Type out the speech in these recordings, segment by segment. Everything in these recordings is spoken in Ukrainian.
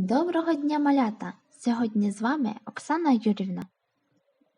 Доброго дня, малята! Сьогодні з вами Оксана Юрівна.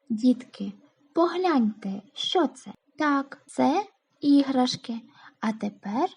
Дітки, погляньте, що це? Так, це іграшки. А тепер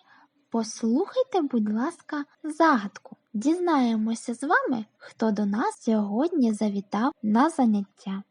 послухайте, будь ласка, загадку. Дізнаємося з вами, хто до нас сьогодні завітав на заняття.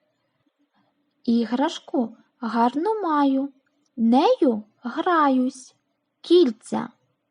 Іграшку гарну маю, нею граюсь, кільця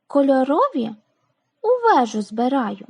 кольорові у вежу збираю.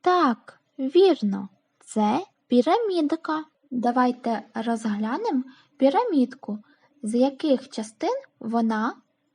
Так, вірно, це пірамідка. Давайте розглянемо пірамідку, з яких частин вона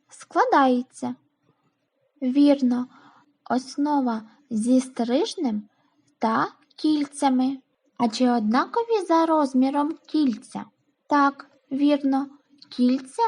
складається. Вірно, основа зі стрижнем та кільцями. А чи однакові за розміром кільця? Так, вірно, кільця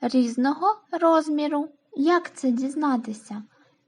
різного розміру. Як це дізнатися?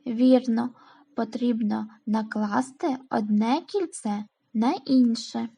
Вірно, потрібно накласти одне кільце на інше.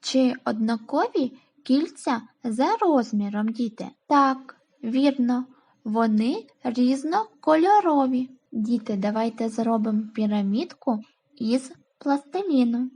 Чи однакові кільця за розміром, діти? Так, вірно, вони різнокольорові. Діти, давайте зробимо пірамідку із пластиліну.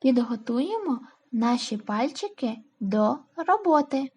Підготуємо наші пальчики до роботи.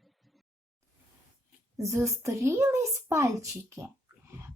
Зустрілись пальчики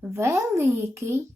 великий,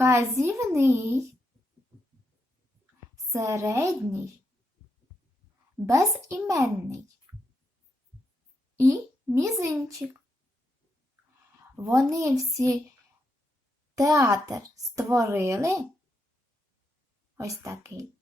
вказівний, середній, безіменний і мізинчик. Вони всі театр створили ось такий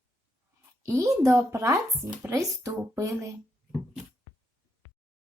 і до праці приступили.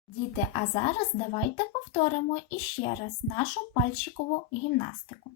Діти, а зараз давайте повторимо іще раз нашу пальчикову гімнастику.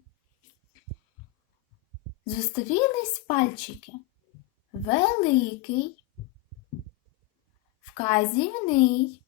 Зустрілись пальчики. Великий, вказівний,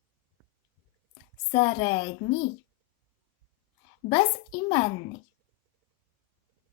середній, безіменний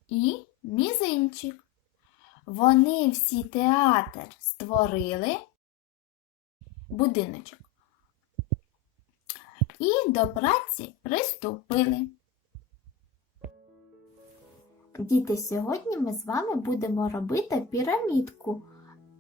і мізинчик. Вони всі театр створили будиночок і до праці приступили. Діти, сьогодні ми з вами будемо робити пірамідку.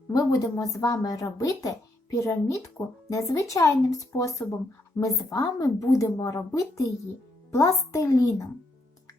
Ми будемо з вами робити пірамідку незвичайним способом. Ми з вами будемо робити її пластиліном.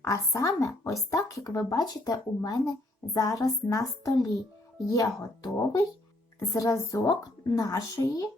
А саме, ось так, як ви бачите, у мене зараз на столі є готовий зразок нашої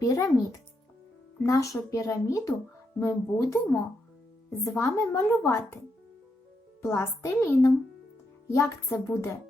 пірамідки. Нашу піраміду ми будемо з вами малювати пластиліном. Як це буде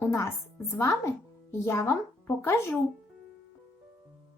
у нас з вами, я вам покажу.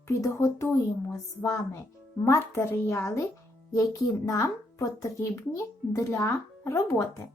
Підготуємо з вами матеріали, які нам потрібні для роботи.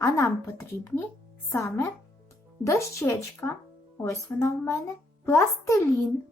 А нам потрібні саме дощечка, ось вона в мене, пластилін.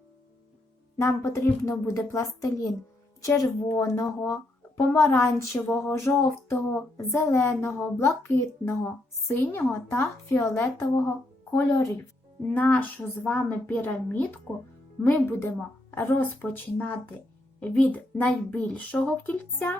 Нам потрібно буде пластилін червоного, помаранчевого, жовтого, зеленого, блакитного, синього та фіолетового кольорів. Нашу з вами пірамідку ми будемо розпочинати від найбільшого кільця,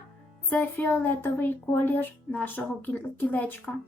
це фіолетовий колір нашого кілечка,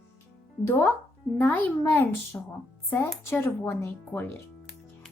до найменшого це червоний колір.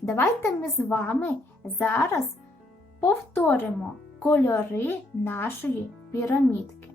Давайте ми з вами зараз повторимо кольори нашої пірамідки.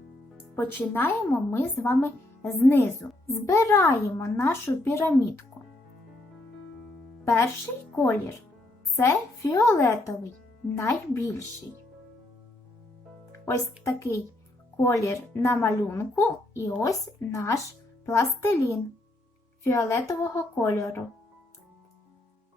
Починаємо ми з вами знизу. Збираємо нашу пірамідку. Перший колір це фіолетовий, найбільший. Ось такий колір на малюнку і ось наш пластилін фіолетового кольору.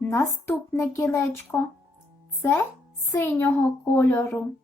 Наступне кілечко це синього кольору.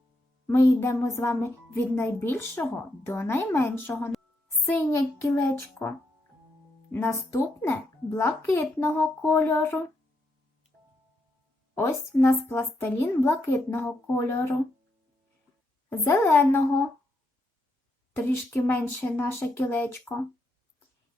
Ми йдемо з вами від найбільшого до найменшого. Синє кілечко. Наступне блакитного кольору. Ось в нас пластилін блакитного кольору. Зеленого, трішки менше наше кілечко.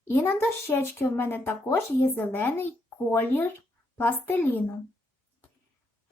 І на дощечки в мене також є зелений колір пластиліну.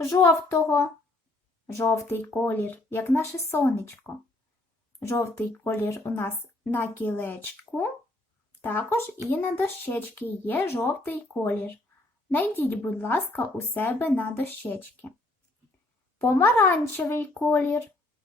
Жовтого, жовтий колір, як наше сонечко. Жовтий колір у нас на кілечку, Також і на дощечці є жовтий колір. Найдіть, будь ласка, у себе на дощечки. Помаранчевий колір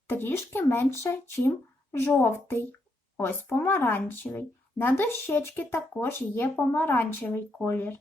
трішки менше, чим жовтий. Ось помаранчевий. На дощечці також є помаранчевий колір.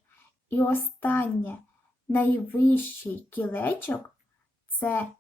І останнє, найвищий кілечок це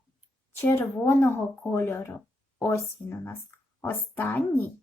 червоного кольору. Ось він у нас останній.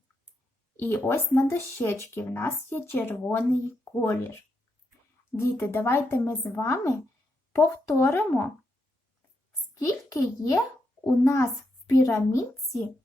І ось на дощечці в нас є червоний колір. Діти, давайте ми з вами повторимо, скільки є у нас в пірамідці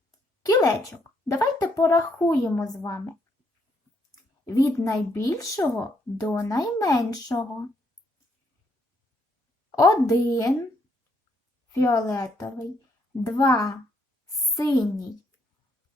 кілечок. Давайте порахуємо з вами. Від найбільшого до найменшого. Один фіолетовий, два синій,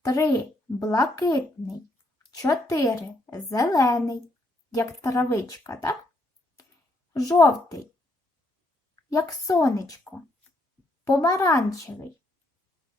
три блакитний, чотири зелений, як травичка, так? Жовтий, як сонечко, помаранчевий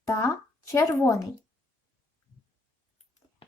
та червоний.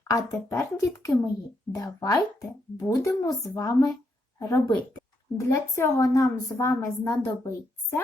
А тепер, дітки мої, давайте будемо з вами робити. Для цього нам з вами знадобиться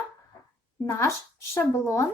наш шаблон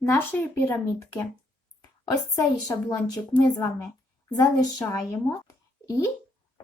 нашої пірамідки. Ось цей шаблончик ми з вами залишаємо, і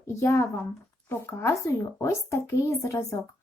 я вам показую ось такий зразок.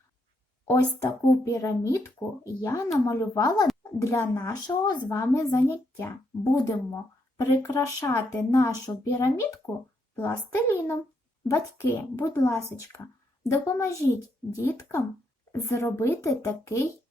Ось таку пірамідку я намалювала для нашого з вами заняття. Будемо прикрашати нашу пірамідку пластиліном. Батьки, будь ласочка, допоможіть діткам зробити такий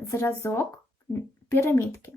зразок пірамідки.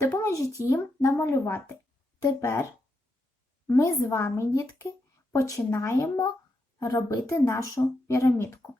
Допоможіть їм намалювати. Тепер ми з вами, дітки, починаємо робити нашу пірамідку.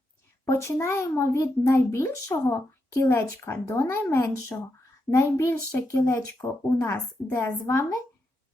Починаємо від найбільшого кілечка до найменшого. Найбільше кілечко у нас де з вами?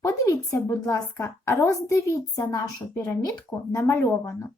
Подивіться, будь ласка, роздивіться нашу пірамідку намальовану.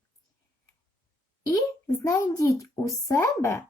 І знайдіть у себе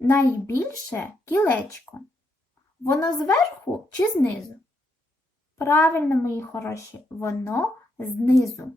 найбільше кілечко. Воно зверху чи знизу? Правильно, мої хороші, воно знизу.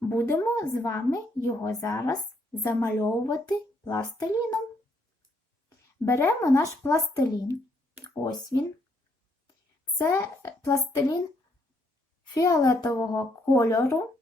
Будемо з вами його зараз замальовувати пластиліном. Беремо наш пластилін. Ось він. Це пластилін фіолетового кольору.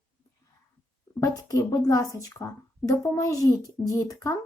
Батьки, будь ласка, допоможіть діткам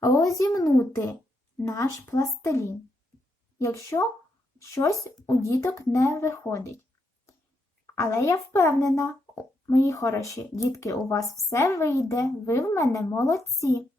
розімнути наш пластилін, якщо щось у діток не виходить. Але я впевнена, мої хороші дітки, у вас все вийде, ви в мене молодці.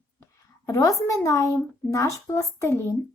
Розминаємо наш пластилін.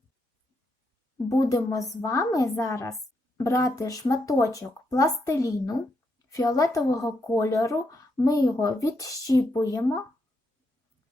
Будемо з вами зараз брати шматочок пластиліну фіолетового кольору. Ми його відщіпуємо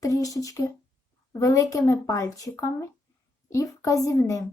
трішечки великими пальчиками і вказівним.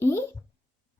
І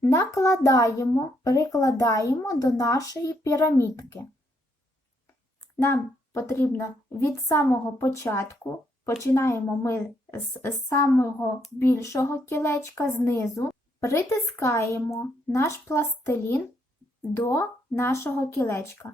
накладаємо, прикладаємо до нашої пірамідки. Нам потрібно від самого початку, починаємо ми з самого більшого кілечка знизу, притискаємо наш пластилін до нашого кілечка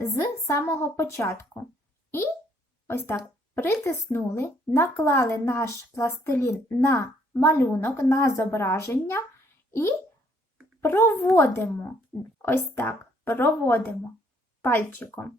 з самого початку. І ось так притиснули, наклали наш пластилін на малюнок, на зображення і проводимо, ось так, проводимо пальчиком.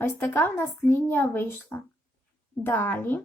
Ось така в нас лінія вийшла. Далі.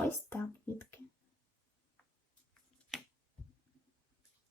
Ось так, дітки.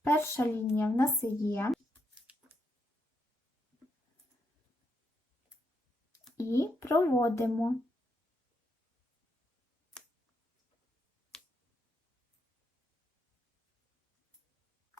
Перша лінія в нас є. І проводимо.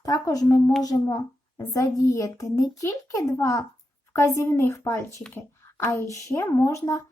Також ми можемо задіяти не тільки два вказівних пальчики, а ще можна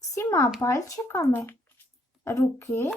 всіма пальчиками руки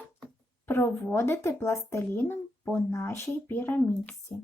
проводити пластиліном по нашій пірамідці.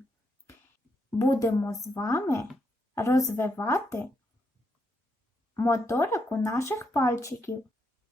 Будемо з вами розвивати моторику наших пальчиків.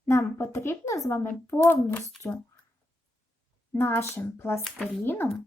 Нам потрібно з вами повністю нашим пластиліном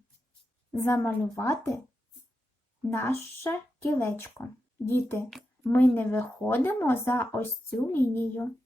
замалювати наше кілечко. Діти, ми не виходимо за ось цю лінію.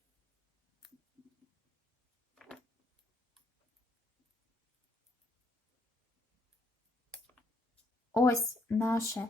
Ось наше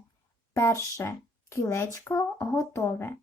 перше кілечко готове.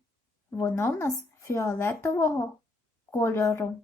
Воно в нас фіолетового кольору.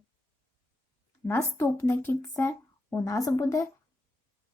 Наступне кільце у нас буде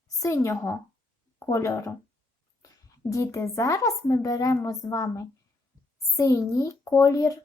синього кольору. Діти, зараз ми беремо з вами синій колір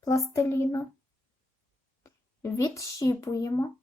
пластиліну, відщіпуємо,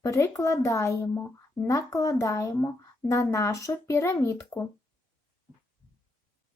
прикладаємо, накладаємо на нашу пірамідку.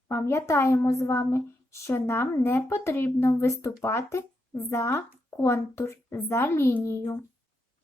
Пам'ятаємо з вами, що нам не потрібно виступати за контур, за лінію.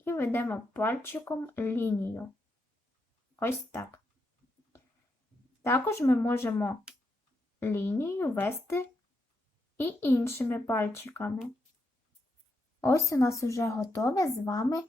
І ведемо пальчиком лінію. Ось так. Також ми можемо лінію вести і іншими пальчиками. Ось у нас уже готове з вами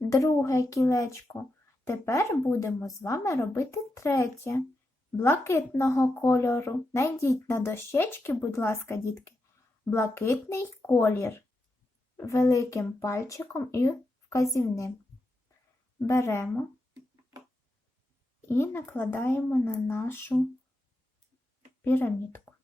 друге кілечко. Тепер будемо з вами робити третє, блакитного кольору. Найдіть на дощечки, будь ласка, дітки, блакитний колір великим пальчиком і вказівним. Беремо і накладаємо на нашу пірамідку.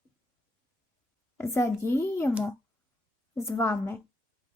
Задіюємо з вами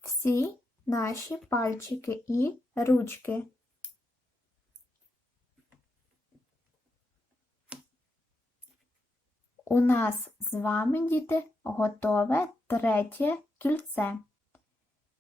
всі наші пальчики і ручки. У нас з вами, діти, готове третє кільце.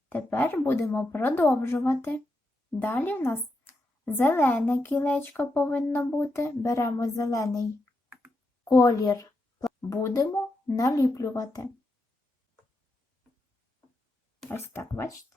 Тепер будемо продовжувати. Далі в нас зелене кілечко повинно бути. Беремо зелений колір, будемо наліплювати. Ось так, бачите?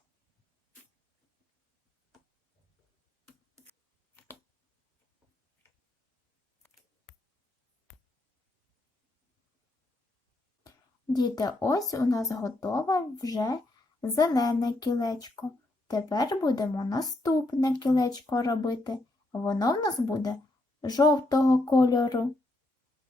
Діти, ось у нас готове вже зелене кілечко. Тепер будемо наступне кілечко робити. Воно в нас буде жовтого кольору.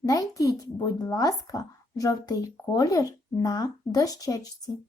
Найдіть, будь ласка, жовтий колір на дощечці.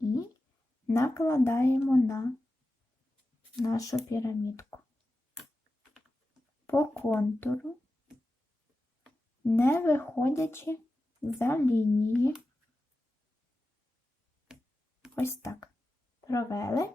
І накладаємо на нашу пірамідку. По контуру, не виходячи за лінії. Ось так провели.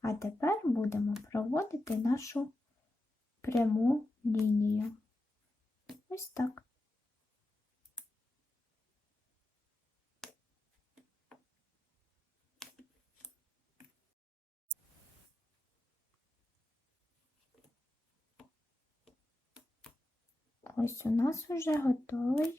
А тепер будемо проводити нашу пряму лінію. Ось так. Ось у нас вже готовий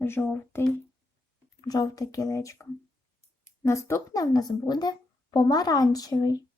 жовтий, жовте кілечко. Наступне в нас буде помаранчевий.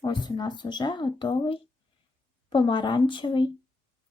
Ось у нас уже готовий помаранчевий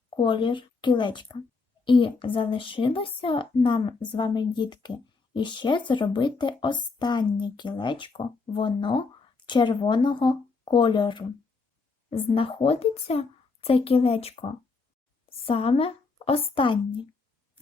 колір кілечка. І залишилося нам з вами, дітки, іще зробити останнє кілечко, воно червоного кольору. Знаходиться це кілечко саме останнє.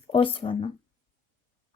Ось воно.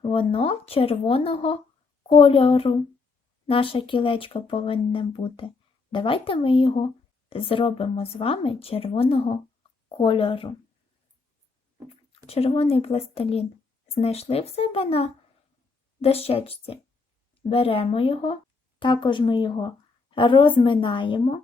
Воно червоного кольору. Наше кілечко повинне бути. Давайте ми його зробимо з вами червоного кольору. Червоний пластилін знайшли в себе на дощечці. Беремо його, також ми його розминаємо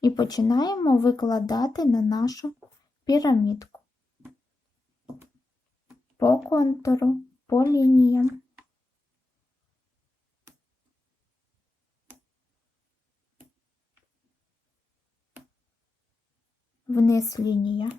і починаємо викладати на нашу пірамідку по контуру, по лініям. Вниз лінія.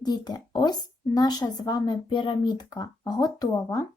Діти, ось наша з вами пірамідка готова.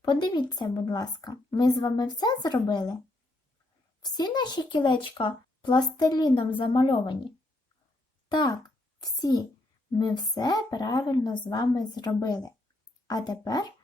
Подивіться, будь ласка, ми з вами все зробили? Всі наші кілечка пластиліном замальовані? Так, всі. Ми все правильно з вами зробили. А тепер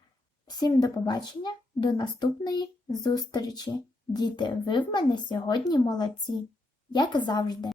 всім до побачення, до наступної зустрічі. Діти, ви в мене сьогодні молодці, як завжди.